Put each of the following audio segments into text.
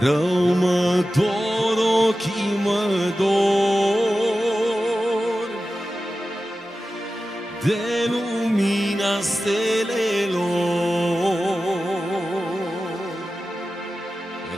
Rău mă dor, ochii mă dor De lumina stelelor.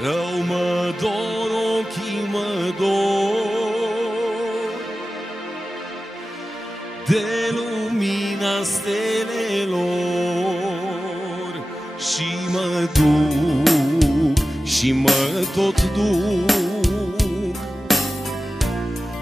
Rău mă dor, ochii mă dor De lumina stelelor Și mă duc, și mă tot duc.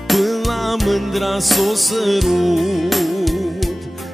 Până la mândra s-o sărut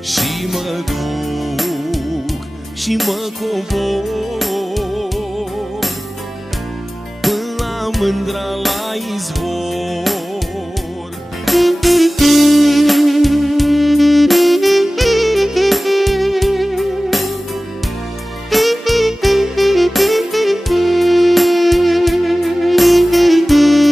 Și mă duc, și mă cobor. Până la mândra la izvor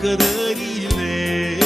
cărările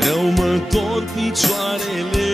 Rău mă tot picioarele.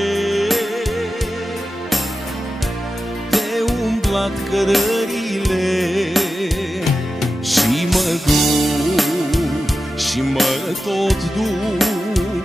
De umblat cărările Și mă duc, și mă tot duc.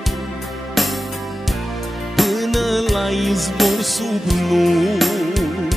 Până la izvor sub nuc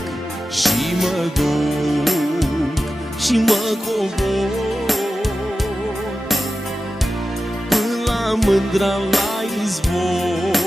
Și mă duc și mă cobor. Până la mândra la izvor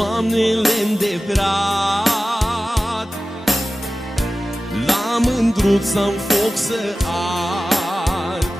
Doamne, lemn de brad La mândruț am foc să ard.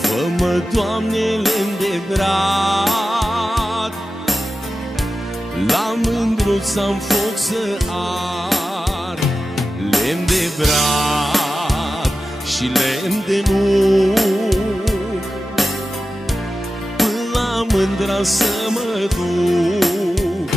Fă-mă, Doamne, lemn de brad La mândruț am foc să ard. Lemn de brad și lemn de nuc Până la mândra să mă duc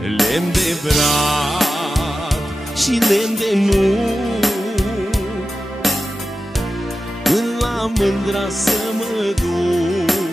Lemn de brad și lemn de nuc Până la mândra să mă duc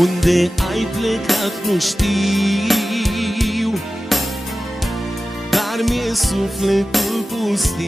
Unde ai plecat nu știu. Dar mi-e sufletul pustiu.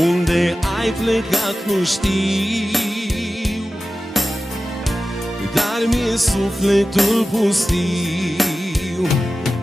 Unde ai plecat nu știu. Dar mi-e sufletul pustiu.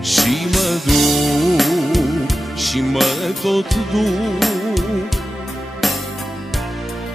Și mă duc, și mă tot duc.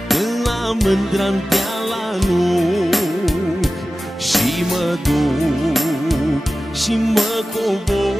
Până la mândra la nuc Și mă duc și mă cobor.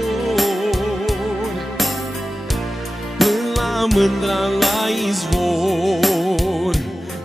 Până la mândra la izvor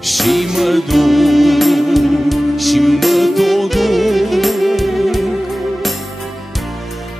Și mă duc și mă tot duc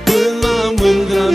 Până la mândra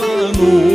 la nuc